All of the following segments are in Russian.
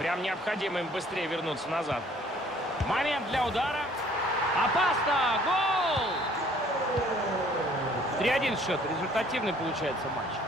Прям необходимо им быстрее вернуться назад. Момент для удара. Опасно! Гол! 3-1 счет. Результативный получается матч.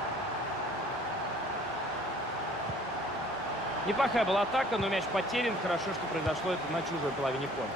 Неплохая была атака, но мяч потерян. Хорошо, что произошло это на чужой половине поля.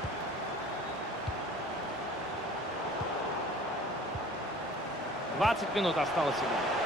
Двадцать минут осталось ему.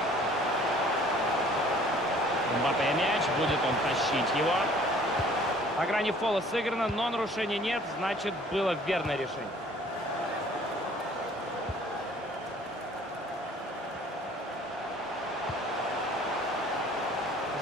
Мбаппе мяч. Будет он тащить его. На грани фола сыграно, но нарушения нет. Значит, было верное решение.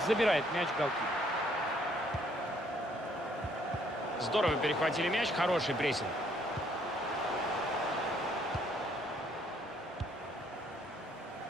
Забирает мяч голкипер. Здорово перехватили мяч. Хороший прессинг.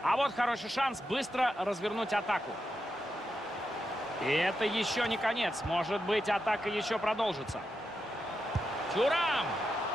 А вот хороший шанс быстро развернуть атаку. И это еще не конец. Может быть, атака еще продолжится. Чурам!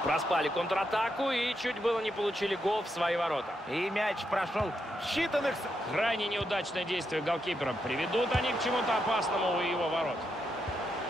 Проспали контратаку и чуть было не получили гол в свои ворота. И мяч прошел считанных... Крайне неудачное действие голкипера. Приведут они к чему-то опасному у его ворот.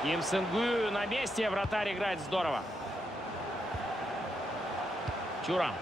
Ким Сенгу на месте. Вратарь играет здорово. Чурам.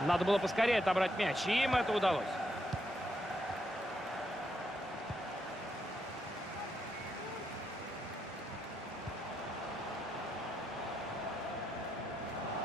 Надо было поскорее отобрать мяч. И им это удалось.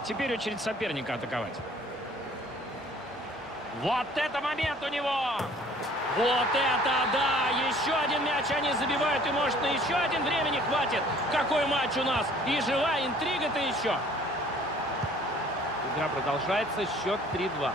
Теперь очередь соперника атаковать. Вот это момент у него! Вот это да! Еще один мяч они забивают, и может на еще один времени хватит. Какой матч у нас! И живая интрига-то еще! Игра продолжается, счет 3-2.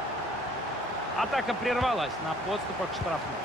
Атака прервалась на подступах к штрафной.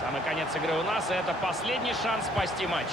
Самый конец игры у нас, и это последний шанс спасти матч.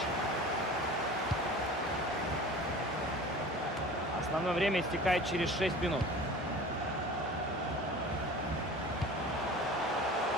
Основное время истекает через 6 минут.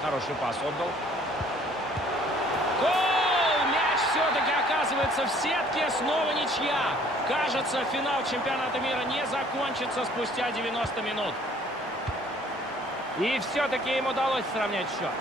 Хороший пас отдал. Гол! Мяч все-таки оказывается в сетке. Снова ничья. Кажется, финал чемпионата мира не закончится спустя 90 минут. И все-таки им удалось сравнять счет.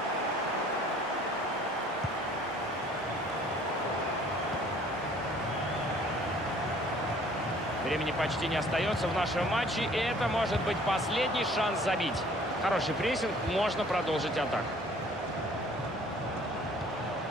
Времени почти не остается в нашем матче, и это может быть последний шанс забить. Хороший прессинг, можно продолжить атаку.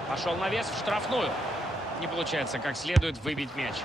Пошел навес в штрафную. Не получается как следует выбить мяч.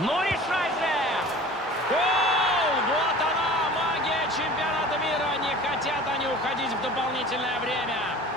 Ну решай же! Гол! Вот она, магия чемпионата мира. Не хотят они уходить в дополнительное время.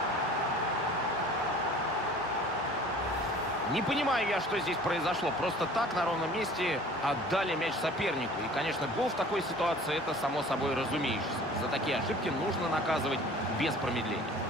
Не понимаю я, что здесь произошло. Просто так на ровном месте отдали мяч сопернику. И, конечно, гол в такой ситуации, это само собой разумеешься. За такие ошибки нужно наказывать без промедления.